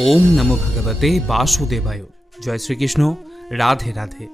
ওম নমো ভগবতে বাসুদেবায়। জয় শ্রীকৃষ্ণ। রাধে রাধে।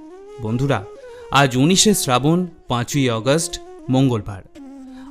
বন্ধুরা, আজ উনিশে শ্রাবণ, পাঁচই অগস্ট মঙ্গলবার।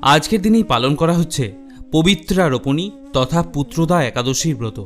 আজকের দিনেই পালন করা হচ্ছে পবিত্রারোপণী তথা পুত্রদা একাদশীর ব্রত।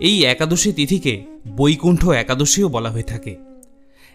এই একাদশী তিথিকে বৈকুণ্ঠ একাদশীও বলা হয়ে থাকে।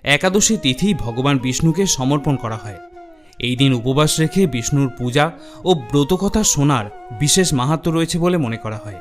একাদশী তিথি ভগবান বিষ্ণুকে সমর্পণ করা হয়। এই দিন উপবাস রেখে বিষ্ণুর পূজা ও ব্রতকথা শোনার বিশেষ মাহাত্ম রয়েছে বলে মনে করা হয়।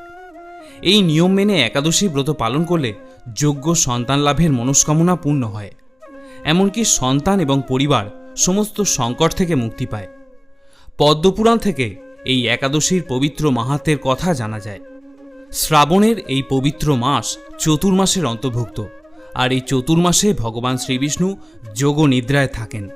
এই নিয়ম মেনে একাদশী ব্রত পালন করলে যোগ্য সন্তান লাভের মনস্কামনা পূর্ণ হয়। এমনকি সন্তান এবং পরিবার সমস্ত সংকট থেকে মুক্তি পায়। পদ্মপুরাণ থেকে এই একাদশীর পবিত্র মাহাত্মের কথা জানা যায়। শ্রাবণের এই পবিত্র মাস চতুর্মাসের অন্তর্ভুক্ত, আর এই চতুর্মাসে ভগবান শ্রীবিষ্ণু যোগ নিদ্রায় থাকেন।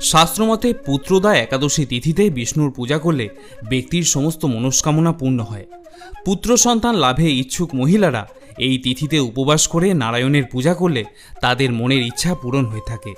শাস্ত্রমতে পুত্রদা একাদশী তিথিতে বিষ্ণুর পূজা করলে ব্যক্তির সমস্ত মনস্কামনা পূর্ণ হয়। পুত্র সন্তান লাভে ইচ্ছুক মহিলারা এই তিথিতে উপবাস করে নারায়ণের পূজা করলে তাদের মনের ইচ্ছা পূরণ হয়ে থাকে।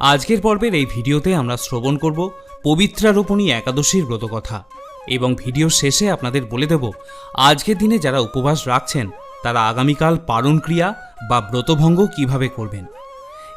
আজকের পর্বের এই ভিডিওতে আমরা শ্রবণ করব পবিত্রারোপণী একাদশীর ব্রতকথা এবং ভিডিও শেষে আপনাদের বলে দেব, আজকের দিনে যারা উপবাস রাখছেন, তারা আগামীকাল পারণ ক্রিয়া বা ব্রতভঙ্গ কীভাবে করবেন?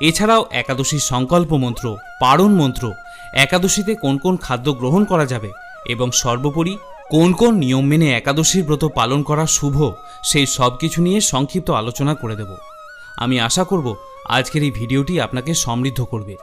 এছাড়াও একাদশীর সংকল্প মন্ত্র, পারণ মন্ত্র, একাদশীতে কোন কোন খাদ্য গ্রহণ করা যাবে এবং সর্বোপরি কোন কোন নিয়ম মেনে একাদশীর ব্রত পালন করা শুভ, সেই সব কিছু নিয়ে সংক্ষিপ্ত আলোচনা করে দেব। আমি আশা করব আজকের এই ভিডিওটি আপনাকে সমৃদ্ধ করবে।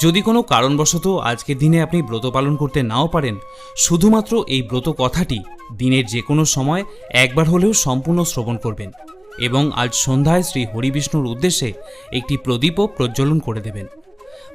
যদি কোনো কারণবশত আজকের দিনে আপনি ব্রত পালন করতে নাও পারেন, শুধুমাত্র এই ব্রত কথাটি দিনের যে কোনো সময় একবার হলেও সম্পূর্ণ শ্রবণ করবেন। এবং আজ সন্ধ্যায় শ্রী হরিবিষ্ণুর উদ্দেশ্যে একটি প্রদীপও প্রজ্বলন করে দেবেন।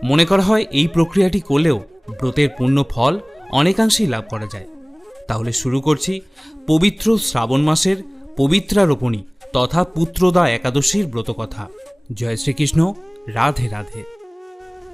মনে করা হয়, এই প্রক্রিয়াটি করলেও ব্রতের পূর্ণ ফল অনেকাংশেই লাভ করা যায়। তাহলে শুরু করছি পবিত্র শ্রাবণ মাসের পবিত্রারোপণী তথা পুত্রদা একাদশীর ব্রতকথা। জয় শ্রীকৃষ্ণ, রাধে রাধে।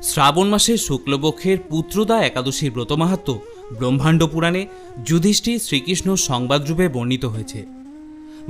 শ্রাবণ মাসের শুক্লপক্ষের পুত্রদা একাদশীর ব্রত ব্রতমাহাত্ম ব্রহ্মাণ্ড পুরাণে যুধিষ্ঠির শ্রীকৃষ্ণ সংবাদরূপে বর্ণিত হয়েছে।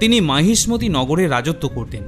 তিনি মাহিষ্মতি নগরে রাজত্ব করতেন।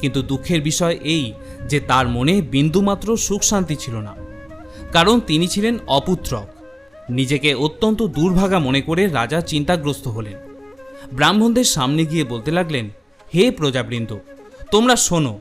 কিন্তু দুঃখের বিষয় এই যে তার মনে বিন্দুমাত্র সুখ শান্তি ছিল না। কারণ তিনি ছিলেন অপুত্রক। নিজেকে অত্যন্ত দুর্ভাগা মনে করে রাজা চিন্তাগ্রস্ত হলেন। ব্রাহ্মণদের সামনে গিয়ে বলতে লাগলেন, হে প্রজাবৃন্দ, তোমরা শোনো,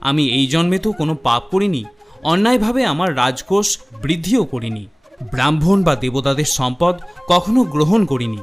আমি এই জন্মে তো কোনো পাপ করিনি, অন্যায়ভাবে আমার রাজকোষ বৃদ্ধিও করিনি, ব্রাহ্মণ বা দেবতাদের সম্পদ কখনো গ্রহণ করিনি।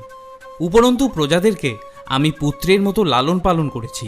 উপরন্তু প্রজাদেরকে আমি পুত্রের মতো লালন পালন করেছি।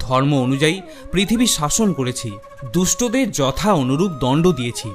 ধর্ম অনুযায়ী পৃথিবী শাসন করেছি। দুষ্টদের যথা অনুরূপ দণ্ড দিয়েছি।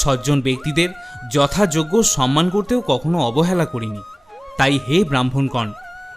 সজ্জন ব্যক্তিদের যথাযোগ্য সম্মান করতেও কখনো অবহেলা করিনি। তাই হে ব্রাহ্মণগণ,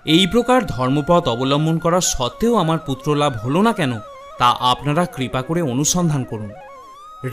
এই প্রকার ধর্মপথ অবলম্বন করা সত্ত্বেও আমার পুত্র লাভ হলো না কেন, তা আপনারা কৃপা করে অনুসন্ধান করুন।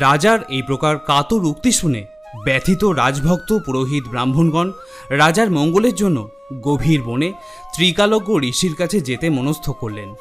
রাজার এই প্রকার কাতর উক্তি শুনে ব্যথিত রাজভক্ত পুরোহিত ব্রাহ্মণগণ রাজার মঙ্গলের জন্য গভীর বনে ত্রিকালজ্ঞ ঋষির কাছে যেতে মনস্থ করলেন।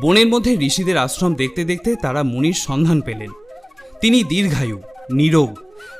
বনের মধ্যে ঋষিদের আশ্রম দেখতে দেখতে তারা মুনির সন্ধান পেলেন। তিনি দীর্ঘায়ু, নীরব,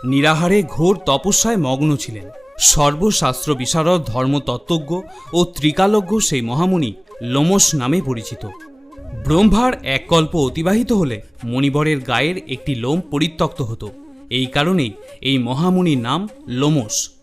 নিরাহারে ঘোর তপস্যায় মগ্ন ছিলেন। সর্বশাস্ত্র বিশারদ, ধর্মতত্ত্বজ্ঞ ও ত্রিকালজ্ঞ সেই মহামুনি লোমস নামে পরিচিত। ব্রহ্মার এক কল্প অতিবাহিত হলে মণিবরের গায়ের একটি লোম পরিত্যক্ত হতো। এই কারণেই এই মহামুনির নাম লোমস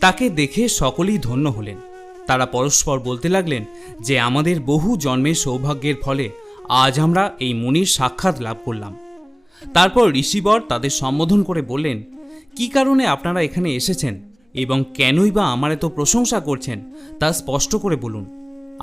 তাকে দেখে সকলেই ধন্য হলেন। তারা পরস্পর বলতে লাগলেন যে, আমাদের বহু জন্মের সৌভাগ্যের ফলে আজ আমরা এই মুনির সাক্ষাৎ লাভ করলাম। তারপর ঋষিবর তাদের সম্বোধন করে বললেন, কি কারণে আপনারা এখানে এসেছেন এবং কেনই বা আমার এত প্রশংসা করছেন তা স্পষ্ট করে বলুন।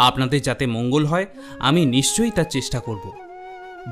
আপনাদের যাতে মঙ্গল হয়, আমি নিশ্চয়ই তার চেষ্টা করব।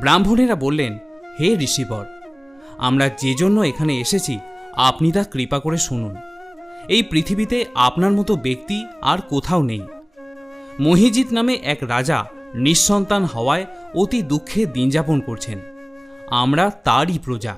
ব্রাহ্মণেরা বললেন, হে ঋষিবর, আমরা যে জন্য এখানে এসেছি, আপনি তা কৃপা করে শুনুন। এই পৃথিবীতে আপনার মতো ব্যক্তি আর কোথাও নেই। মহিজিৎ নামে এক রাজা নিঃসন্তান হওয়ায় অতি দুঃখে দিনযাপন করছেন। আমরা তারই প্রজা।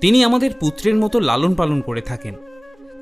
তিনি আমাদের পুত্রের মতো লালন পালন করে থাকেন।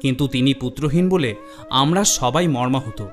কিন্তু তিনি পুত্রহীন বলে আমরা সবাই মর্মাহত।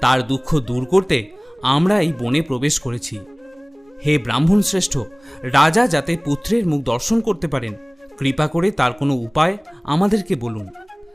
তার দুঃখ দূর করতে আমরা এই বনে প্রবেশ করেছি। হে ব্রাহ্মণ শ্রেষ্ঠ, রাজা যাতে পুত্রের মুখ দর্শন করতে পারেন, কৃপা করে তার কোনো উপায় আমাদেরকে বলুন।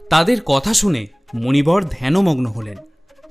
তাদের কথা শুনে মণিবর ধ্যানমগ্ন হলেন।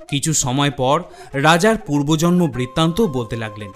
কিছু সময় পর রাজার পূর্বজন্ম বৃত্তান্ত বলতে লাগলেন,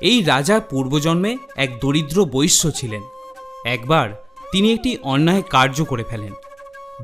এই রাজা পূর্বজন্মে এক দরিদ্র বৈশ্য ছিলেন। একবার তিনি একটি অন্যায় কার্য করে ফেলেন।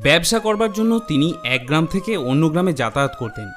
ব্যবসা করবার জন্য তিনি এক গ্রাম থেকে অন্য গ্রামে যাতায়াত করতেন।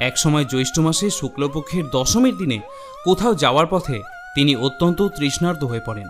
একসময় জ্যৈষ্ঠ মাসে শুক্লপক্ষের দশমীর দিনে কোথাও যাওয়ার পথে তিনি অত্যন্ত তৃষ্ণার্ত হয়ে পড়েন।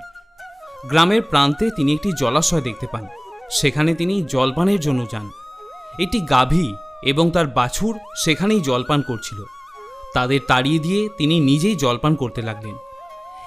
গ্রামের প্রান্তে তিনি একটি জলাশয় দেখতে পান। সেখানে তিনি জলপানের জন্য যান। একটি গাভী এবং তার বাছুর সেখানেই জলপান করছিল। তাদের তাড়িয়ে দিয়ে তিনি নিজেই জলপান করতে লাগলেন।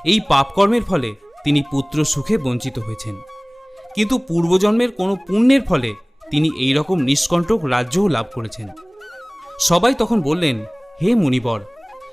এই পাপকর্মের ফলে তিনি পুত্র সুখে বঞ্চিত হয়েছেন। কিন্তু পূর্বজন্মের কোনো পুণ্যের ফলে তিনি এই রকম নিষ্কণ্টক রাজ্যও লাভ করেছেন। সবাই তখন বললেন, হে মুনিবর,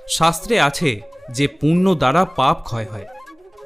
শাস্ত্রে আছে যে পুণ্য দ্বারা পাপ ক্ষয় হয়।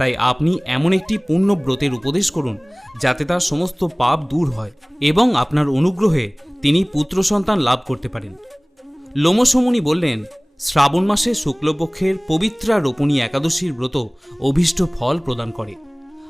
তাই আপনি এমন একটি পুণ্য ব্রতের উপদেশ করুন, যাতে তার সমস্ত পাপ দূর হয় এবং আপনার অনুগ্রহে তিনি পুত্র সন্তান লাভ করতে পারেন। লোমসমুনি বললেন, শ্রাবণ মাসে শুক্লপক্ষের পবিত্রা রোপণী একাদশীর ব্রত অভীষ্ট ফল প্রদান করে।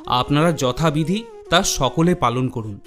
আপনারা যথাবিধি তা সকলে পালন করুন।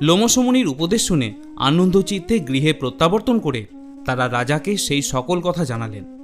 লোমসমুনির উপদেশ শুনে আনন্দচিত্তে গৃহে প্রত্যাবর্তন করে তারা রাজাকে সেই সকল কথা জানালেন।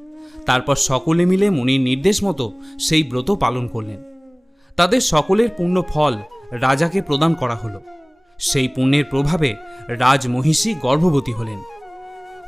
তারপর সকলে মিলে মুনির নির্দেশ মতো সেই ব্রত পালন করলেন। তাদের সকলের পুণ্য ফল রাজাকে প্রদান করা হলো। সেই পুণ্যের প্রভাবে রাজমহিষী গর্ভবতী হলেন।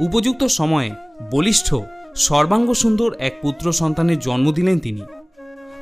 উপযুক্ত সময়ে বলিষ্ঠ, সর্বাঙ্গ সুন্দর এক পুত্র সন্তানের জন্ম দিলেন তিনি।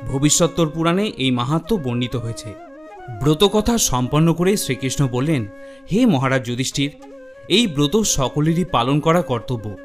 ভবিষ্যত্তর পুরাণে এই মাহাত্ম্য বর্ণিত হয়েছে। ব্রতকথা সম্পন্ন করে শ্রীকৃষ্ণ বললেন, হে মহারাজ যুধিষ্ঠির, এই ব্রত সকলেরই পালন করা কর্তব্য।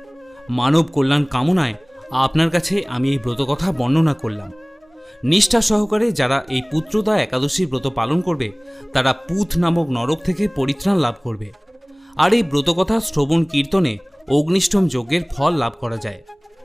মানব কল্যাণ কামনায় আপনার কাছে আমি এই ব্রতকথা বর্ণনা করলাম। নিষ্ঠা সহকারে যারা এই পুত্রদা একাদশীর ব্রত পালন করবে, তারা পুথ নামক নরক থেকে পরিত্রাণ লাভ করবে। আর এই ব্রতকথা শ্রবণ কীর্তনে অগ্নিষ্ঠম যজ্ঞের ফল লাভ করা যায়।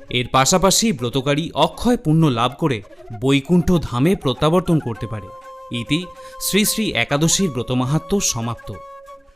এর পাশাপাশি ব্রতকারী অক্ষয় পুণ্য লাভ করে বৈকুণ্ঠ ধামে প্রত্যাবর্তন করতে পারে। ইতি শ্রী শ্রী একাদশীর ব্রতমাহাত্ম সমাপ্ত।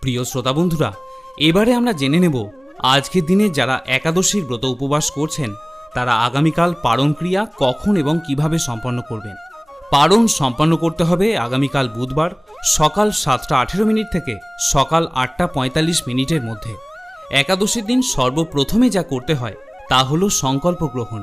প্রিয় শ্রোতা বন্ধুরা, এবারে আমরা জেনে নেব, আজকের দিনে যারা একাদশীর ব্রত উপবাস করছেন তারা আগামীকাল পারণ ক্রিয়া কখন এবং কীভাবে সম্পন্ন করবেন? পারণ সম্পন্ন করতে হবে আগামীকাল বুধবার সকাল সাতটা আঠেরো মিনিট থেকে সকাল আটটা পঁয়তাল্লিশ মিনিটের মধ্যে। একাদশীর দিন সর্বপ্রথমে যা করতে হয় তা হলো সংকল্প গ্রহণ।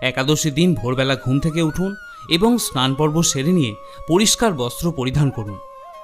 একাদশীর দিন ভোরবেলা ঘুম থেকে উঠুন এবং স্নান পর্ব সেরে নিয়ে পরিষ্কার বস্ত্র পরিধান করুন।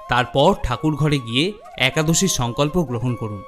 তারপর ঠাকুর ঘরে গিয়ে একাদশীর সংকল্প গ্রহণ করুন।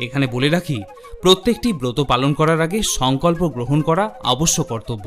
এখানে বলে রাখি, প্রত্যেকটি ব্রত পালন করার আগে সংকল্প গ্রহণ করা আবশ্যক কর্তব্য।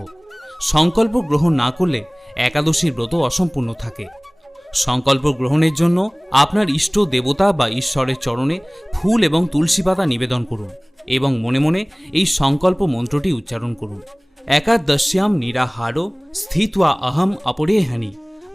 সংকল্প গ্রহণ না করলে একাদশীর ব্রত অসম্পূর্ণ থাকে। সংকল্প গ্রহণের জন্য আপনার ইষ্ট দেবতা বা ঈশ্বরের চরণে ফুল এবং তুলসী পাতা নিবেদন করুন এবং মনে মনে এই সংকল্প মন্ত্রটি উচ্চারণ করুন। একাদশ্যাম নিরাহারো স্থিত্বা অহম অপরেহানি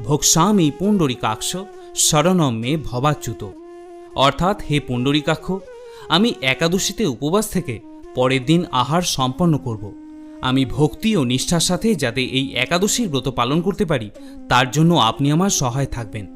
ভোক্সামি পুণ্ডরিকাক্ষ শরণম মে ভবাচ্যুত। অর্থাৎ হে পুণ্ডরিকাক্ষ আমি একাদশীতে উপবাস থেকে পরের দিন আহার সম্পন্ন করব। আমি ভক্তি ও নিষ্ঠার সাথে যাতে এই একাদশীর ব্রত পালন করতে পারি, তার জন্য আপনি আমার সহায় থাকবেন।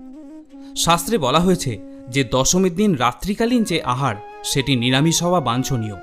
শাস্ত্রে বলা হয়েছে যে দশমীর দিন রাত্রিকালীন যে আহার, সেটি নিরামিষ হওয়া বাঞ্ছনীয়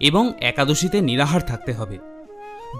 এবং একাদশীতে নিরাহার থাকতে হবে।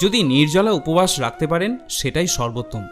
যদি নির্জলা উপবাস রাখতে পারেন, সেটাই সর্বোত্তম।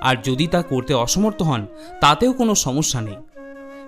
আর যদি তা করতে অসমর্থ হন, তাতেও কোনো সমস্যা নেই।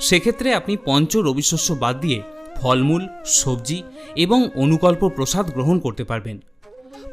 সেক্ষেত্রে আপনি পঞ্চ রবিশস্য বাদ দিয়ে ফলমূল, সবজি এবং অনুকল্প প্রসাদ গ্রহণ করতে পারবেন।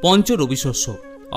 পঞ্চ রবিশস্য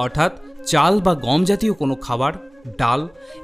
অর্থাৎ চাল বা গম জাতীয় কোনো খাবার, ডাল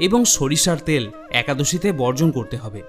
এবং সরিষার তেল একাদশীতে বর্জন করতে হবে।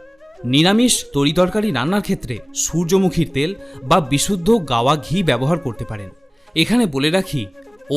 নিরামিষ তরিতরকারি রান্নার ক্ষেত্রে সূর্যমুখীর তেল বা বিশুদ্ধ গাওয়া ঘি ব্যবহার করতে পারেন। এখানে বলে রাখি,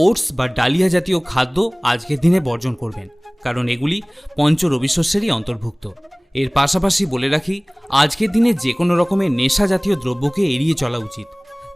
ওটস বা ডালিয়া জাতীয় খাদ্য আজকের দিনে বর্জন করবেন, কারণ এগুলি পঞ্চ রবিশস্যেরই অন্তর্ভুক্ত। এর পাশাপাশি বলে রাখি, আজকের দিনে যে কোনো রকমের নেশা জাতীয় দ্রব্যকে এড়িয়ে চলা উচিত।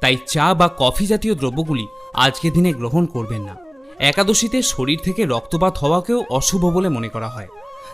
তাই চা বা কফি জাতীয় দ্রব্যগুলি আজকের দিনে গ্রহণ করবেন না। একাদশীতে শরীর থেকে রক্তপাত হওয়াকেও অশুভ বলে মনে করা হয়।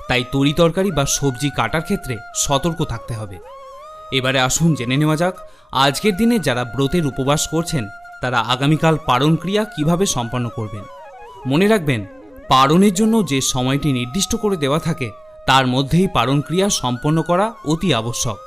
তাই তরি তরকারি বা সবজি কাটার ক্ষেত্রে সতর্ক থাকতে হবে। এবারে আসুন জেনে নেওয়া যাক, আজকের দিনে যারা ব্রতের উপবাস করছেন, তারা আগামীকাল পারণ ক্রিয়া কীভাবে সম্পন্ন করবেন? মনে রাখবেন, পারণের জন্য যে সময়টি নির্দিষ্ট করে দেওয়া থাকে তার মধ্যেই পারণ ক্রিয়া সম্পন্ন করা অতি আবশ্যক।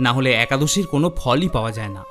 না হলে একাদশীর কোনো ফলই পাওয়া যায় না।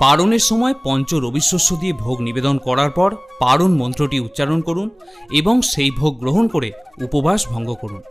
পারণের সময় পঞ্চ রবিশস্য দিয়ে ভোগ নিবেদন করার পর পারণ মন্ত্রটি উচ্চারণ করুন এবং সেই ভোগ গ্রহণ করে উপবাস ভঙ্গ করুন।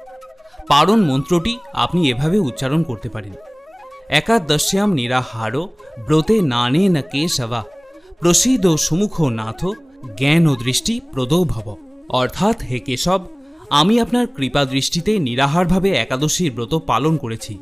পারণ মন্ত্রটি আপনি এভাবে উচ্চারণ করতে পারেন। একাদশ্যাম নিরাহার ব্রতে নানে ন কেশবা প্রসিদ সুমুখ নাথ জ্ঞান ও দৃষ্টি প্রদৌ ভব অর্থাৎ হে কেশব আমি আপনার কৃপা দৃষ্টিতে নিরাহারভাবে একাদশীর ব্রত পালন করেছি।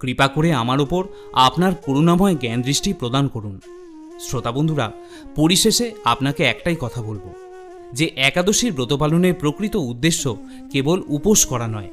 কৃপা করে আমার ওপর আপনার করুণাময় জ্ঞান দৃষ্টি প্রদান করুন। শ্রোতা বন্ধুরা, পরিশেষে আপনাকে একটাই কথা বলব, যে একাদশীর ব্রত পালনের প্রকৃত উদ্দেশ্য কেবল উপোস করা নয়।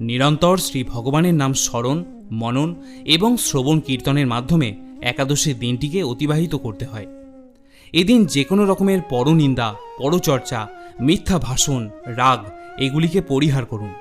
নিরন্তর শ্রী ভগবানের নাম স্মরণ, মনন এবং শ্রবণ কীর্তনের মাধ্যমে একাদশীর দিনটিকে অতিবাহিত করতে হয়। এদিন যে কোনো রকমের পরনিন্দা, পরচর্চা মিথ্যা ভাষণ, রাগ এগুলিকে পরিহার করুন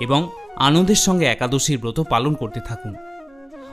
এবং আনন্দের সঙ্গে একাদশীর ব্রত পালন করতে থাকুন।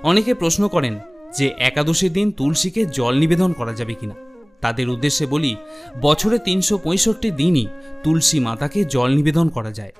অনেকে প্রশ্ন করেন যে একাদশীর দিন তুলসীকে জল নিবেদন করা যাবে কিনা? তাদের উদ্দেশ্যে বলি, বছরে তিনশো পঁয়ষট্টি দিনই তুলসী মাতাকে জল নিবেদন করা যায়।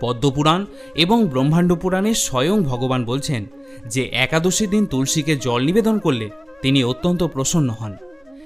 পদ্মপুরাণ এবং ব্রহ্মাণ্ড পুরাণে স্বয়ং ভগবান বলছেন যে একাদশী দিন তুলসীকে জল নিবেদন করলে তিনি অত্যন্ত প্রসন্ন হন।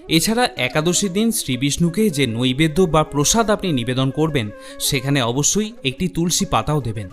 এছাড়া একাদশী দিন শ্রীবিষ্ণুকে যে নৈবেদ্য বা প্রসাদ আপনি নিবেদন করবেন, সেখানে অবশ্যই একটি তুলসী পাতাও দেবেন।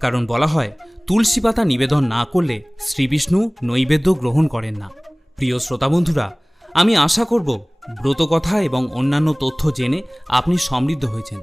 কারণ বলা হয়, তুলসী পাতা নিবেদন না করলে শ্রীবিষ্ণু নৈবেদ্য গ্রহণ করেন না। প্রিয় শ্রোতা বন্ধুরা আমি আশা করব, ব্রতকথা এবং অন্যান্য তথ্য জেনে আপনি সমৃদ্ধ হয়েছেন।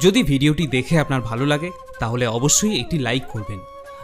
যদি ভিডিওটি দেখে আপনার ভালো লাগে, তাহলে অবশ্যই একটি লাইক করবেন।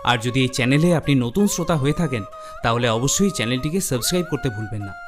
আর যদি এই চ্যানেলে আপনি নতুন শ্রোতা হয়ে থাকেন, তাহলে অবশ্যই চ্যানেলটিকে সাবস্ক্রাইব করতে ভুলবেন না।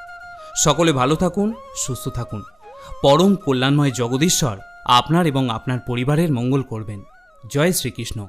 সকলে ভালো থাকুন, সুস্থ থাকুন। পরম কল্যাণময় জগদীশ্বর আপনার এবং আপনার পরিবারের মঙ্গল করবেন। জয় শ্রীকৃষ্ণ।